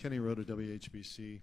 Kenny Roda, WHBC.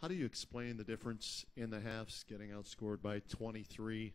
How do you explain the difference in the halves, getting outscored by 23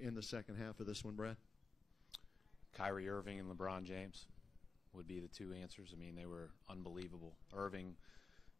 in the second half of this one, Brad? Kyrie Irving and LeBron James would be the two answers. I mean, they were unbelievable. Irving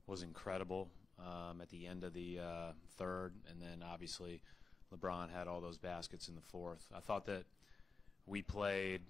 was incredible um, at the end of the uh, third, and then obviously LeBron had all those baskets in the fourth. I thought that we played,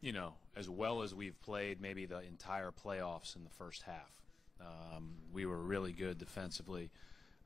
you know, as well as we've played maybe the entire playoffs in the first half. Um, we were really good defensively.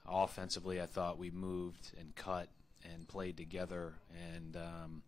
Offensively, I thought we moved and cut and played together, and um,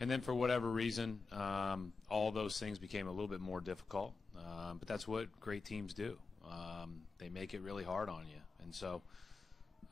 and then for whatever reason, um, all those things became a little bit more difficult. Um, but that's what great teams do. Um, they make it really hard on you. And so,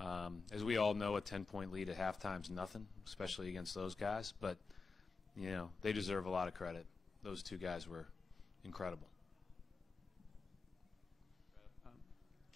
um, as we all know, a 10 point lead at halftime's nothing, especially against those guys. But, you know, they deserve a lot of credit. Those two guys were incredible.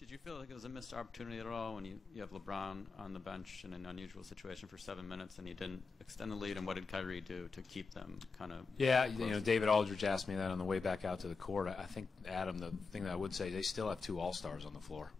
Did you feel like it was a missed opportunity at all when you, you have LeBron on the bench in an unusual situation for seven minutes and he didn't extend the lead? And what did Kyrie do to keep them kind of? Yeah, you know, David Aldridge asked me that on the way back out to the court. I I think, Adam, the thing that I would say, they still have two All Stars on the floor.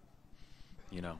You know,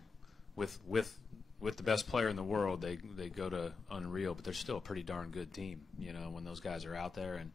with with with the best player in the world, they they go to unreal, but they're still a pretty darn good team. You know, when those guys are out there, and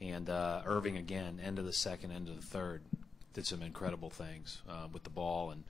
and uh, Irving again, end of the second, end of the third, did some incredible things uh, with the ball, and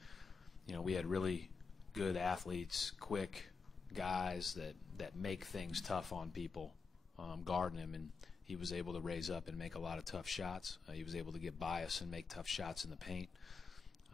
you know, we had really good athletes, quick guys that that make things tough on people, um, guarding him, and he was able to raise up and make a lot of tough shots. Uh, he was able to get bias and make tough shots in the paint.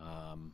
Um,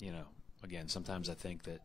you know, again, sometimes I think that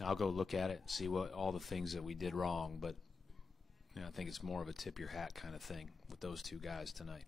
I'll go look at it, and see what all the things that we did wrong, but you know, I think it's more of a tip your hat kind of thing with those two guys tonight.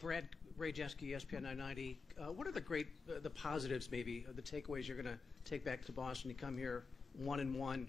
Brad Ray ESPN 990. Uh, what are the great, uh, the positives maybe, uh, the takeaways you're going to take back to Boston? You come here one and one,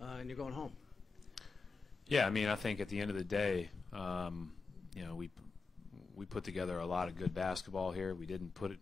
uh, and you're going home. Yeah, I mean, I think at the end of the day, um, you know, we we put together a lot of good basketball here. We didn't put it,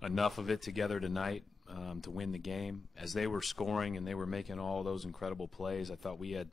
enough of it together tonight um, to win the game. As they were scoring and they were making all those incredible plays, I thought we had.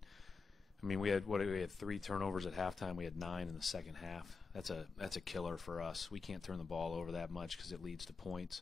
I mean, we had what we had three turnovers at halftime. We had nine in the second half. That's a that's a killer for us. We can't turn the ball over that much because it leads to points.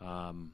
Um,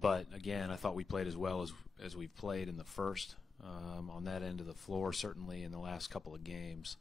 but again, I thought we played as well as as we've played in the first um, on that end of the floor. Certainly in the last couple of games,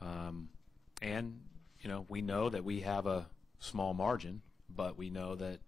um, and you know we know that we have a small margin, but we know that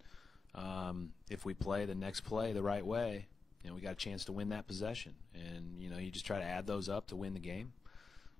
um, if we play the next play the right way, you know we got a chance to win that possession. And you know you just try to add those up to win the game.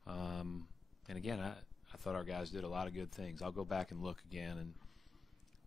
Um, and again, I I thought our guys did a lot of good things. I'll go back and look again, and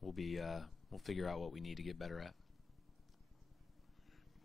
we'll be uh, we'll figure out what we need to get better at.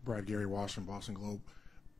Brad Gary Washburn, Boston Globe.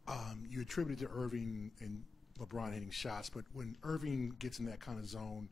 Um, you attributed to Irving and LeBron hitting shots, but when Irving gets in that kind of zone,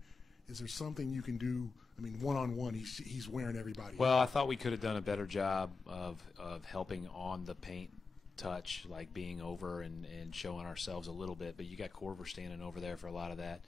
is there something you can do? I mean, one on one, he's he's wearing everybody. Well, I thought we could have done a better job of, of helping on the paint touch, like being over and, and showing ourselves a little bit. But you got Korver standing over there for a lot of that.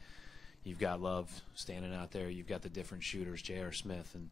You've got Love standing out there. You've got the different shooters, J.R. Smith and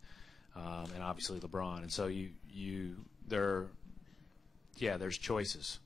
um, and obviously LeBron. And so you you there, yeah, there's choices.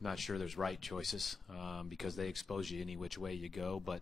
I'm not sure there's right choices um, because they expose you any which way you go. But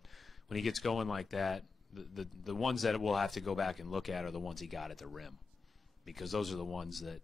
when he gets going like that, the, the the ones that we'll have to go back and look at are the ones he got at the rim, because those are the ones that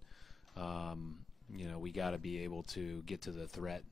um, you know we got to be able to get to the threat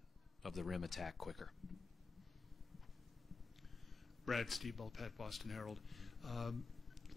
of the rim attack quicker. Brad Steve Bulpett, Boston Herald. Um,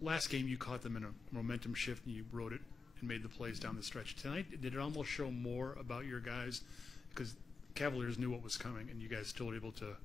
last game, you caught them in a momentum shift and you wrote it and made the plays down the stretch. Tonight, did it almost show more about your guys? Because Cavaliers knew what was coming and you guys still were able to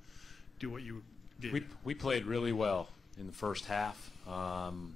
do what you We we played really well in the first half. Um,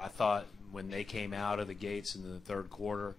I thought when they came out of the gates in the third quarter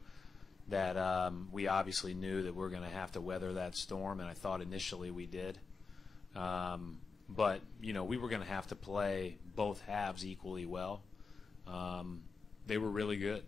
that um, we obviously knew that we are going to have to weather that storm, and I thought initially we did. Um, but you know we were going to have to play both halves equally well. Um, they were really good,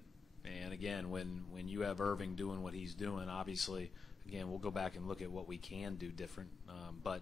and again, when when you have Irving doing what he's doing, obviously, again we'll go back and look at what we can do different. Um, but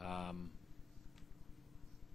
um,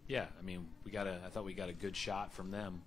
yeah, I mean, we got a. I thought we got a good shot from them,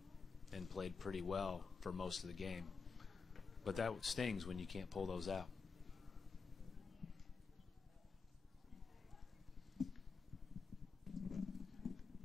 and played pretty well for most of the game. But that stings when you can't pull those out.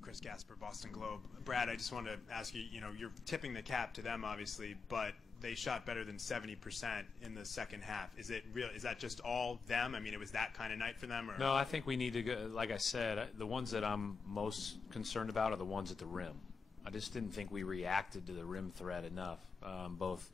Chris Gasper, Boston Globe. Brad, I just wanted to ask you. You know, you're tipping the cap to them, obviously, but they shot better than 70% in the second half. Is it real? Is that just all them? I mean, it was that kind of night for them? Or? No, I think we need to go. Like I said, the ones that I'm most concerned about are the ones at the rim. I just didn't think we reacted to the rim threat enough. Um, both,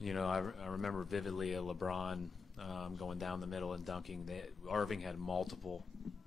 you know, I, I remember vividly a LeBron um, going down the middle and dunking. They, Irving had multiple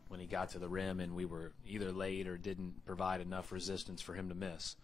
when he got to the rim, and we were either late or didn't provide enough resistance for him to miss.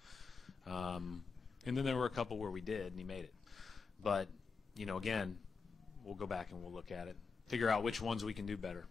Um, and then there were a couple where we did, and he made it. But, you know, again, we'll go back and we'll look at it, figure out which ones we can do better.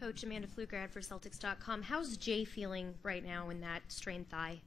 Coach Amanda Pflugrad for Celtics.com. How's Jae feeling right now in that strained thigh?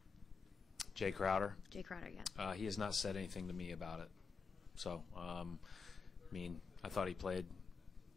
Jae Crowder, Jae Crowder, yeah. uh, he has not said anything to me about it. So, um, I mean, I thought he played.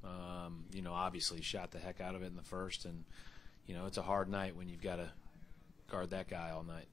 Um, you know, obviously shot the heck out of it in the first, and you know it's a hard night when you've got to guard that guy all night.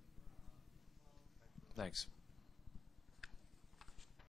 Thanks.